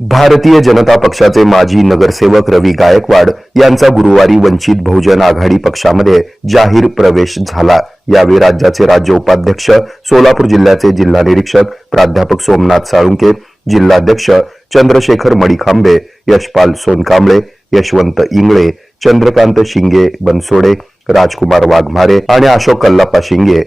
भारतीय जनता पक्षाचे माजी नगरसेवक रवी गायकवाड यांचा गुरुवारी वंचित बहुजन आघाडी पक्षामध्ये जाहीर प्रवेश झाला. यावेळी राज्याचे राज्य उपाध्यक्ष सोलापूर जिल्ह्याचे जिल्हा निरीक्षक प्राध्यापक सोमनाथ साळुंके जिल्हाध्यक्ष चंद्रशेखर मडिखांबे यशपाल सोनकांबळे यशवंत इंगळे चंद्रकांत शिंगे बनसोडे राजकुमार वाघमारे आणि अशोक कल्लाप्पा शिंगे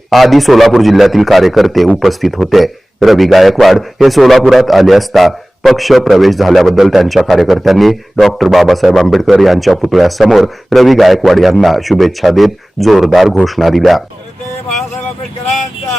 आदी सोलापूर जिल्ह्यातील कार्यकर्ते उपस्थित होते. रवी गायकवाड हे सोलापुरात आले असता पक्ष प्रवेश झाल्याबद्दल त्यांच्या कार्यकर्त्यांनी डॉक्टर बाबासाहेब आंबेडकर यांच्या पुतळ्यासमोर रवी गायकवाड यांना शुभेच्छा देत जोरदार घोषणा दिल्या. ते बाळासाहेब आंबेडकरांचा.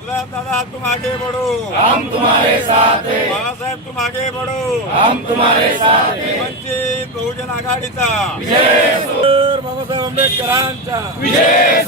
गुलाब दादा तुम आगे बढ़ो हम तुम्हारे साथ हैं. बाळासाहेब तुम आगे बढ़ो हम तुम्हारे साथ हैं. वंचित बहुजन आघाडीचा. विजय बाबासाहेब आंबेडकरांचा. विजय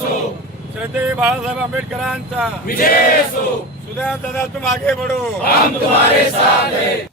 श्रद्धे बाळासाहेब आंबेडकरांचा.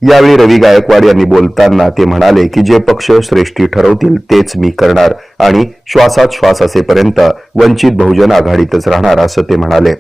यावेळी रवी गायकवाड यांनी बोलताना ते म्हणाले की जे पक्ष श्रेष्ठी ठरवतील तेच मी करणार आणि श्वासात श्वास असेपर्यंत वंचित बहुजन आघाडीतच राहणार असं ते म्हणाले.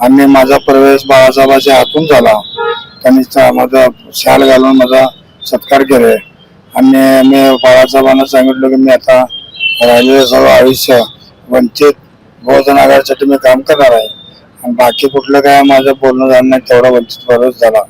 आणि माझा प्रवेश बाळासाहेबाच्या हातून झाला. त्यांनी माझा शाल घालून माझा सत्कार केले. आणि मी बाळासाहेबांना सांगितलं की मी आता राहिलेलं सर्व आयुष्य वंचित बहुजन आघाडीसाठी मी काम करणार आहे. आणि बाकी कुठलं काय माझं बोलणं झालं नाही तेवढा वंचित प्रवेश झाला.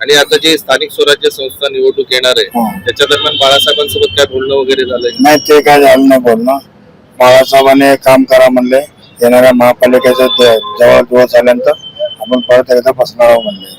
आणि आता जे स्थानिक स्वराज्य संस्था निवडणूक येणार आहे. त्याच्या दरम्यान बाळासाहेबांसोबत काय बोलणं वगैरे झालंय? नाही ते काय झालं नाही बोलणं. बाळासाहेबांनी काम करा म्हणले येणाऱ्या महापालिकेच्या जवळ दिवस आल्यानंतर आपण परत एकदा बसणार आहोत म्हणले.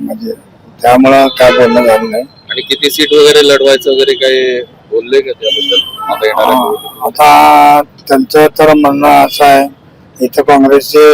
म्हणजे त्यामुळं काय बोलणं झालं नाही. आणि किती सीट वगैरे लढवायचं वगैरे काही बोलले का त्याबद्दल? आता त्यांचं तर म्हणणं असं आहे इथं काँग्रेसचे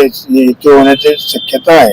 युती होण्याची शक्यता आहे.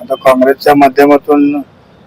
आता काँग्रेसच्या माध्यमातून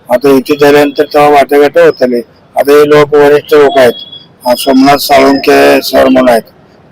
आता युती झाल्यानंतर तेव्हा वाटेघाटे होतले. आता हे लोक वरिष्ठ लोक आहेत. सोमनाथ साळुंके सर म्हणून आहेत.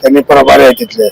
त्यांनी प्रभारी आहेत तिथले.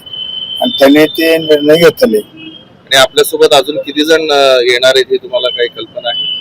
आणि त्यांनी ते निर्णय घेतले. आणि आपल्यासोबत अजून किती जण येणार आहेत हे तुम्हाला काही कल्पना आहे?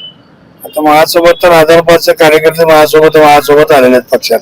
आता माझ्यासोबत तर हजार पाचशे कार्यकर्ते माझ्यासोबत माझ्यासोबत आलेले आहेत पक्षात.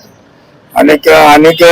आणि अनेक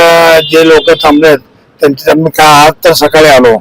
जे लोक थांबलेत त्यांचे मी का आज तर सकाळी आलो.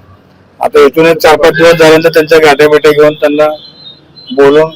आता इथून एक चार पाच दिवस झाल्यानंतर त्यांच्या गाठ्याबिट्या घेऊन त्यांना बोलून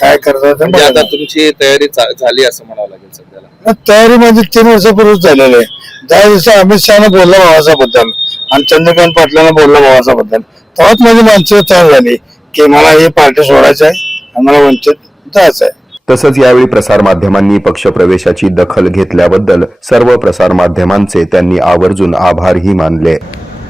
काय करतात म्हणजे आता. तुमची तयारी चा- झाली असं म्हणावं लागेल सध्याला. तयारी म्हणजे तीन वर्षापूर्वीच झालेली आहे. ज्या दिवशी अमित शहाने बोलला भावासाबद्दल आणि चंद्रकांत पाटलांना बोलला भावासाबद्दल तेव्हाच माझी माणसं तयार झाली की मला ही पार्टी सोडायचं आहे आणि मला वंचित जायचं आहे. तसंच यावेळी प्रसारमाध्यमांनी पक्षप्रवेशाची दखल घेतल्याबद्दल सर्व प्रसारमाध्यमांचे त्यांनी आवर्जून आभारही मानले.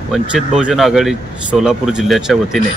वंचित बहुजन आघाडी सोलापूर जिल्ह्याच्या वतीने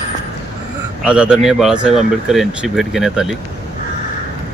आज आदरणीय बाळासाहेब आंबेडकर यांची भेट घेण्यात आली.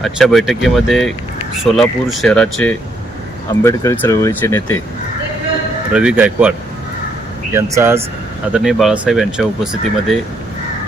आजच्या बैठकीमध्ये सोलापूर शहराचे आंबेडकरी चळवळीचे नेते रवी गायकवाड यांचा आज आदरणीय बाळासाहेब यांच्या उपस्थितीमध्ये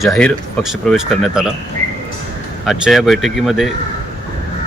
जाहीर पक्षप्रवेश करण्यात आला. आजच्या या बैठकीमध्ये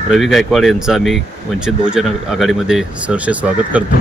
रवी गायकवाड यांचं आम्ही वंचित बहुजन आघाडीमध्ये सहर्ष स्वागत करतो.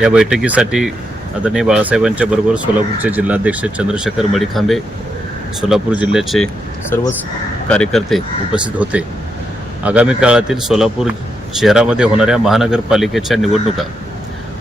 या बैठकीसाठी आदरणीय बाळासाहेबांच्या बरोबर सोलापूरचे जिल्हाध्यक्ष चंद्रशेखर मडिखांबे सोलापूर जिल्ह्याचे सर्वच कार्यकर्ते उपस्थित होते. आगामी काळातील सोलापूर शहरामध्ये होणाऱ्या महानगरपालिकेच्या निवडणुका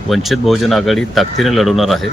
वंचित बहुजन आघाडी ताकदीने लढवणार आहे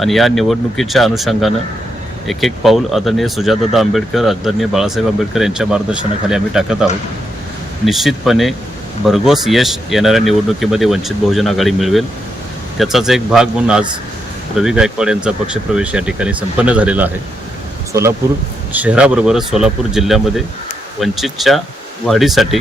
आणि या निवडणुकीच्या अनुषंगानं एक एक पाऊल आदरणीय सुजातदादा आंबेडकर आदरणीय बाळासाहेब आंबेडकर यांच्या मार्गदर्शनाखाली आम्ही टाकत आहोत. निश्चितपणे भरघोस यश येणाऱ्या निवडणुकीमध्ये वंचित बहुजन आघाडी मिळवेल. त्याचाच एक भाग म्हणून आज रवी गायकवाड यांचा पक्षप्रवेश या ठिकाणी संपन्न झालेला आहे. सोलापूर शहराबरोबरच सोलापूर जिल्ह्यामध्ये वंचितच्या वाढीसाठी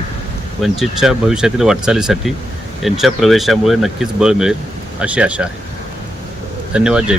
वंचितच्या भविष्यातील वाटचालीसाठी यांच्या प्रवेशामुळे नक्कीच बळ मिळेल अशी आशा आहे. धन्यवाद जय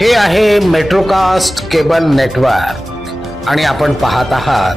हे आहे मेट्रोकास्ट केबल नेटवर्क आणि आपण पाहत आहात